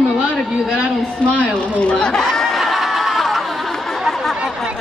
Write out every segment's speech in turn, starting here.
from a lot of you that I don't smile a whole lot.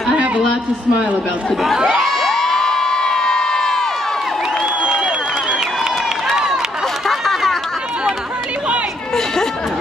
I have a lot to smile about today.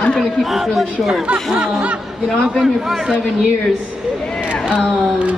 I'm going to keep this really short. Um, you know, I've been here for seven years. Um,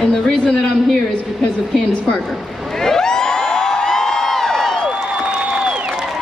and the reason that I'm here is because of Candace Parker.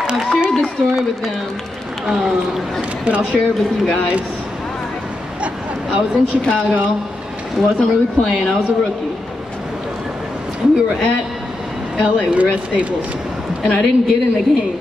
I've shared this story with them, um, but I'll share it with you guys. I was in Chicago. Wasn't really playing. I was a rookie. We were at LA. We were at Staples. And I didn't get in the game.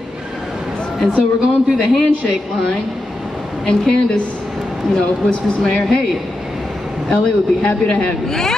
And so we're going through the handshake line, and Candace, you know, whispers to my ear, hey, LA would be happy to have you. Yeah!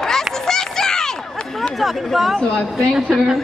Rest is history! That's what I'm talking about. So I thanked her.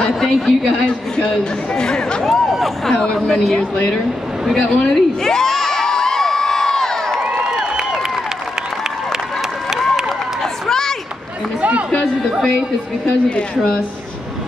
I thank you guys because however many years later, we got one of these. Yeah! That's right! And it's because of the faith, it's because of the trust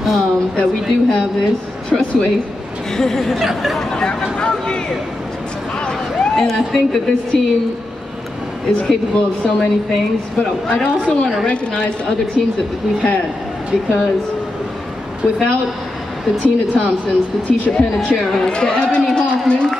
um, that we do have this. Trust weight. And I think that this team is capable of so many things, but I'd also want to recognize the other teams that we've had because without the Tina Thompsons, the Ticha Penicheiros, the Ebony Hoffmans,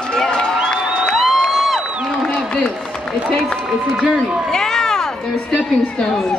we don't have this. It takes, it's a journey. Yeah! They're stepping stones,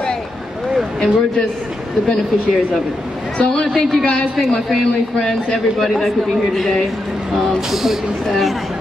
and we're just the beneficiaries of it. So I want to thank you guys, thank my family, friends, everybody that could be here today, um, the coaching staff,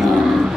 um,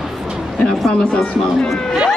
and I promise I'll smile more.